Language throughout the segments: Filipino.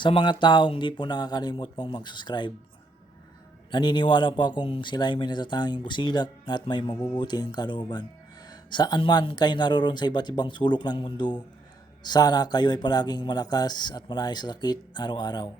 Sa mga taong di po nakakalimot pong mag-subscribe, naniniwala po akong sila ay may natatanging busilak at may mabubuting kalooban. Saan man kayo naroon sa iba't ibang sulok ng mundo, sana kayo ay palaging malakas at malayo sa sakit araw-araw.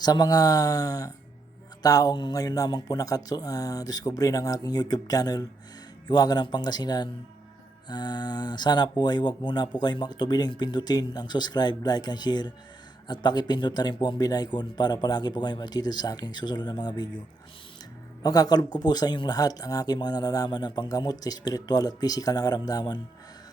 Sa mga taong ngayon lamang po nakadiscovery ng aking YouTube channel, Iwagan ng Pangasinan, Sana po ay wag muna po kayo magtubiling pindutin ang subscribe, like, and share at pakipindot na rin po ang bell icon para palagi po kayo matitid sa aking susunod na mga video. Pagkakalob ko po sa inyong lahat ang aking mga nalalaman ng panggamot sa spiritual at physical na karamdaman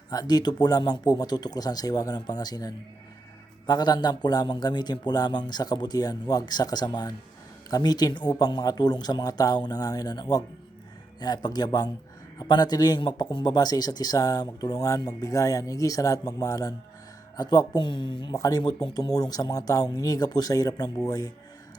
at dito po lamang po matutuklasan sa Iwagan ng Pangasinan. Pakatandaan po lamang gamitin po lamang sa kabutihan, wag sa kasamaan. Gamitin upang makatulong sa mga taong nangangailangan, wag eh, pagyabang panatiling magpakumbaba sa isa't isa, magtulungan, magbigayan, higit sa lahat magmahalan. At huwag pong makalimot pong tumulong sa mga taong iniga po sa hirap ng buhay.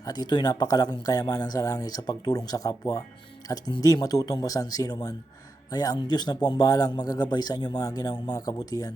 At ito'y napakalaking kayamanan sa langit sa pagtulong sa kapwa at hindi matutumbasan sino man. Kaya ang Diyos na po ang bahalang magagabay sa inyong mga ginawang mga kabutihan.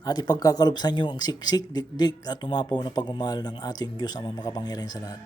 At ipagkakalob sa inyo ang siksik, dikdik at umapaw na pagmamahal ng ating Diyos ang makapangyarihan sa lahat.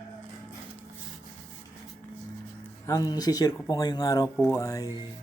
Ang isishare ko po ngayong araw po ay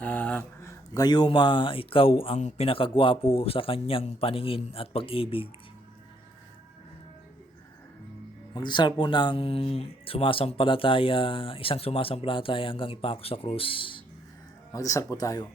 ah, Gayuma, ikaw ang pinakagwapo sa kanyang paningin at pag-ibig. Magdasal po ng sumasampalataya, isang sumasampalataya hanggang ipako sa krus. Magdasal po tayo.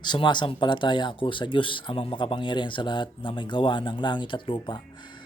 Sumasampalataya ako sa Diyos amang makapangyarihan sa lahat na may gawa ng langit at lupa.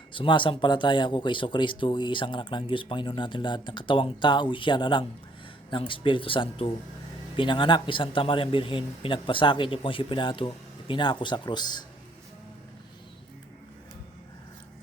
Sumasampalataya ako kay Kristo, iisang anak ng Diyos, Panginoon natin lahat, ng katawang tao siya na lang ng Espiritu Santo. Pinanganak ni Santa Maria Birhen, pinagpasakit ni Poncio Pilato, pinako sa krus.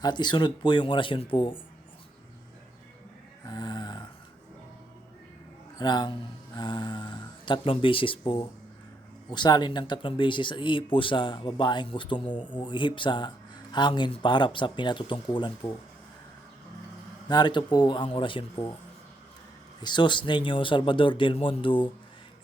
At isunod po yung orasyon po ah, ng ah, tatlong beses po usalin ng tatlong beses at iipo sa babaeng gusto mo o ihip sa hangin paharap sa pinatutungkulan po. Narito po ang orasyon po. Jesus Niño Salvador del Mundo,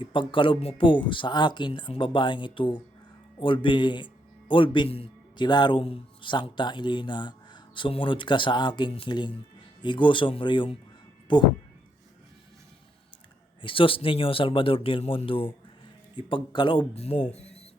ipagkalob mo po sa akin ang babaeng ito, Olbi, Olbin Tilarum Sancta Elena, sumunod ka sa aking hiling, igosom reyum po. Jesus Niño Salvador del Mundo, ipagkaloob mo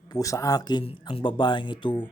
po sa akin ang babaeng ito,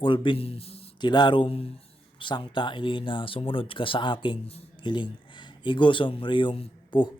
Olbin Tilarum Sancta Elena, sumunod ka sa aking hiling. Igosom reyum po.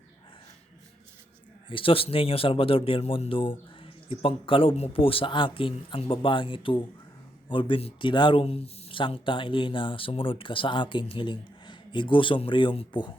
Jesus Niño Salvador del Mundo, ipagkaloob mo po sa akin ang babaeng ito, Olbin Tilarum Sancta Elena, sumunod ka sa aking hiling. Igosom reyum po.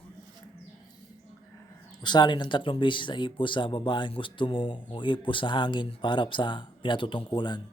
Usalin ng tatlong beses ay ipo sa babaeng gusto mo o ipo sa hangin para sa pinatutungkulan.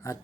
At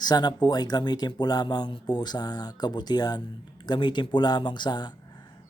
sana po ay gamitin po lamang po sa kabutihan. Gamitin po lamang sa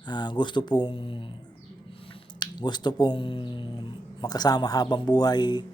ah, gusto pong gusto pong makasama habang buhay.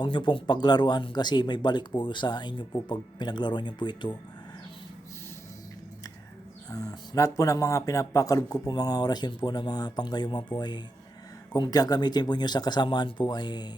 Huwag nyo pong paglaruan kasi may balik po sa inyo po pag pinaglaro nyo po ito. Ah, lahat po ng mga pinapakalob ko po mga orasyon po ng mga panggayuma po ay kung gagamitin po nyo sa kasamaan po ay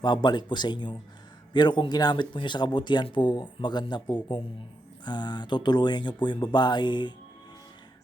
babalik po sa inyo. Pero kung ginamit po nyo sa kabutihan po, maganda po kung ah, tutuluyan nyo po yung babae.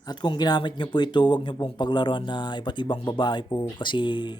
At kung ginamit nyo po ito, huwag nyo pong paglaruan na iba't ibang babae po kasi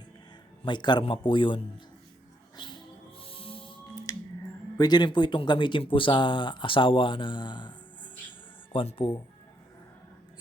may karma po yun. Pwede rin po itong gamitin po sa asawa na kuan po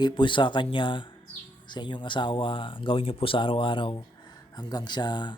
ipo sa kanya sa inyong asawa ang gawin niyo po sa araw-araw hanggang siya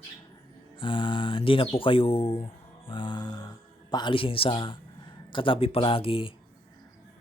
ah, hindi na po kayo ah, paalisin sa katabi palagi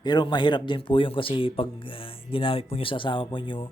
pero mahirap din po yun kasi pag ah, ginamit po niyo sa asawa po niyo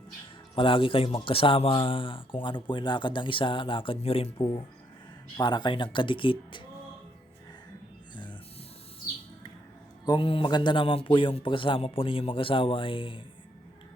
palagi kayong magkasama kung ano po yung lakad ng isa lakad niyo rin po para kayo nagkadikit. Kung maganda naman po yung pagsasama po ninyo mag-asawa ay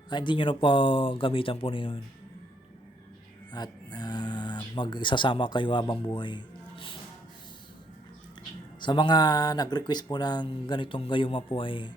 kahit hindi nyo na po gamitan po ninyo at ah, magsasama kayo habang buhay. Sa mga nag-request po ng ganitong gayuma po ay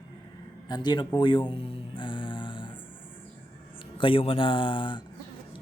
nandito po yung ah, kayo man na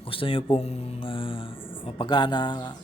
gusto nyo pong ah, mapagana.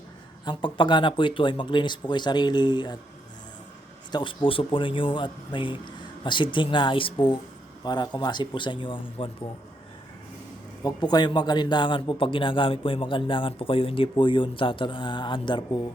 Ang pagpagana po ito ay maglinis po kay sarili at uh, itaos puso po ninyo at may masidhing nais po para kumasi po sa inyo ang kwan po. Huwag po kayong mag-alinlangan po pag ginagamit po yung mag-alinlangan po kayo, hindi po yun tatar ah, andar po,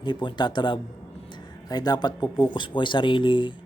hindi po yung tatarab. Kaya dapat po focus po kay sarili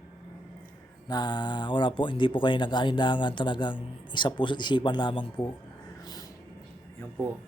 na wala po, hindi po kayo nag-alinlangan talagang isa po sa isipan lamang po. Yan po.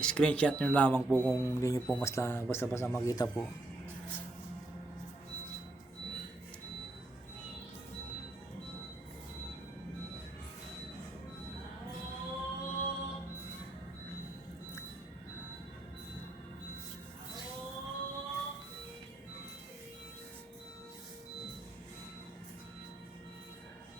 Screenshot nyo lamang po kung hindi nyo po basta basta basta makita po.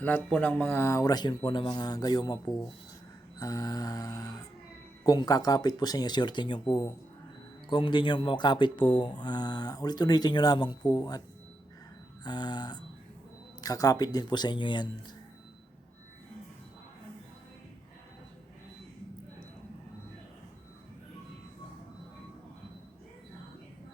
Lahat po ng mga orasyon po ng mga gayuma po ah, kung kakapit po sa inyo swerte nyo po. Kung hindi nyo makapit po ah, ulit-ulitin nyo lamang po at ah, kakapit din po sa inyo yan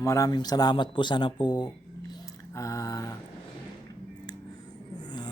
Maraming salamat po. Sana po ah,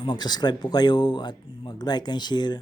mag-subscribe po kayo at mag-like and share.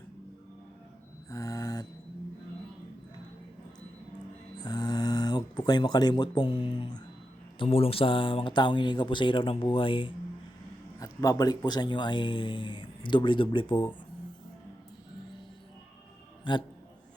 At ah, huwag po kayo makalimot pong tumulong sa mga taong iniga po sa iraw ng buhay. At babalik po sa inyo ay doble-doble po. At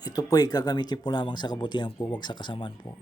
ito po ay gagamitin po lamang sa kabutihan po, wag sa kasamaan po.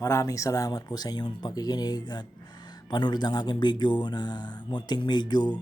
Maraming salamat po sa inyong pakikinig at panunod ng aking video na munting medyo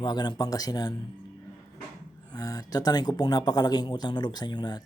huwagan ng Pangasinan. At tatanayin ko pong napakalaking utang na loob sa inyong lahat.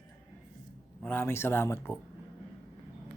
Maraming salamat po.